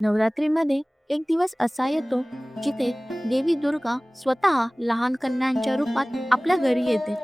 नवरात्रीमध्ये एक दिवस असा येतो जिथे देवी दुर्गा स्वतः लहान कन्यांच्या रूपात आपल्या घरी येते.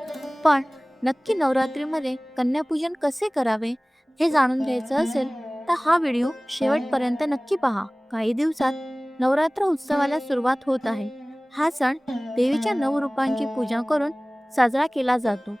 पण नक्की नवरात्रीमध्ये कन्यापूजन कसे करावे हे जाणून घ्यायचं असेल तर हा व्हिडिओ शेवटपर्यंत नक्की पहा. काही दिवसात नवरात्र उत्सवाला सुरुवात होत आहे. हा सण देवीच्या नऊ रूपांची पूजा करून साजरा केला जातो.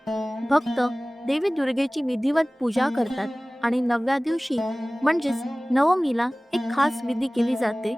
भक्त देवी दुर्गेची विधिवत पूजा करतात. आणि नवव्या दिवशी म्हणजेच नवमीला एक खास विधी केली जाते.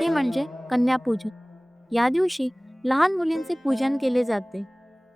ते म्हणजे कन्यापूजन. या दिवशी लहान मुलींचे पूजन केले जाते.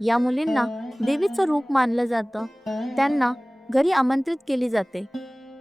या मुलींना देवीचं रूप मानलं जातं. त्यांना घरी आमंत्रित केली जाते.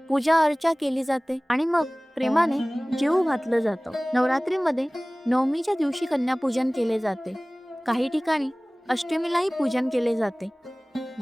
पूजा अर्चा केली जाते आणि मग प्रेमाने जेवू घातलं जातं. नवरात्रीमध्ये नवमीच्या दिवशी कन्यापूजन केले जाते. काही ठिकाणी अष्टमीलाही पूजन केले जाते.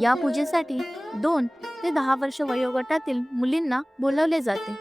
या पूजेसाठी दोन ते दहा वर्ष वयोगटातील मुलींना बोलवले जाते.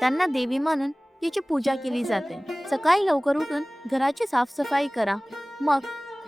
त्यांना देवी मानून तिची पूजा केली जाते. सकाळी लवकर उठून घराची साफसफाई करा. मग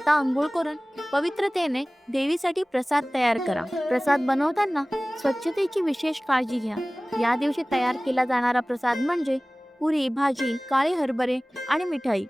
ता आंघोळ करून पवित्रतेने देवीसाठी प्रसाद तयार करा. प्रसाद बनवताना स्वच्छतेची विशेष काळजी घ्या. या दिवशी तयार केला जाणारा प्रसाद म्हणजे पुरी भाजी काळे हरभरे आणि मिठाई.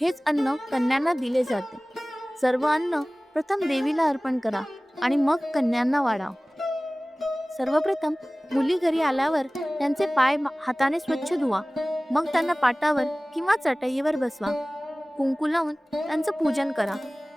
हेच अन्न कन्यांना दिले जाते. सर्व अन्न प्रथम देवीला अर्पण करा. आणि मग कन्यांना वाढा. सर्वप्रथम मुली घरी आल्यावर त्यांचे पाय हाताने स्वच्छ धुवा. मग त्यांना पाटावर किंवा चटईवर बसवा. कुंकू लावून त्यांचं पूजन करा.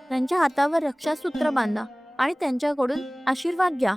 त्यांच्या हातावर रक्षासूत्र बांधा आणि त्यांच्याकडून आशीर्वाद घ्या.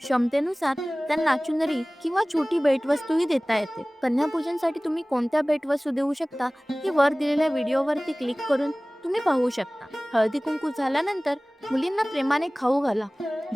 क्षमतेनुसार त्यांना चुनरी किंवा छोटी भेटवस्तूही देता येते. कन्यापूजनसाठी तुम्ही कोणत्या भेटवस्तू देऊ शकता ही वर दिलेल्या व्हिडिओवरती क्लिक करून तुम्ही पाहू शकता. हळदी कुंकू झाल्यानंतर मुलींना प्रेमाने खाऊ घाला.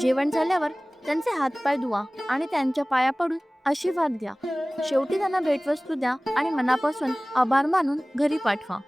जेवण झाल्यावर त्यांचे हातपाय धुवा आणि त्यांच्या पाया पडून आशीर्वाद द्या शेवटी त्यांना भेटवस्तू द्या आणि मनापासून आभार मानून घरी पाठवा.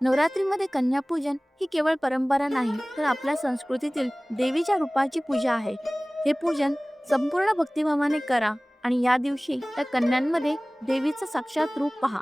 नवरात्रीमध्ये कन्यापूजन ही केवळ परंपरा नाही तर आपल्या संस्कृतीतील देवीच्या रूपाची पूजा आहे. हे पूजन संपूर्ण भक्तिभावाने करा आणि या दिवशी त्या कन्यांमध्ये देवीचं साक्षात रूप पहा.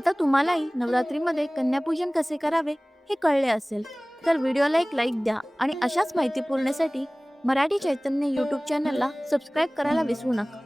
आता तुम्हालाही नवरात्रीमध्ये कन्यापूजन कसे करावे हे कळले असेल तर व्हिडिओला एक लाईक द्या आणि अशाच माहितीपूर्णसाठी मराठी चैतन्य यूट्यूब चॅनलला सबस्क्राईब करायला विसरू नका.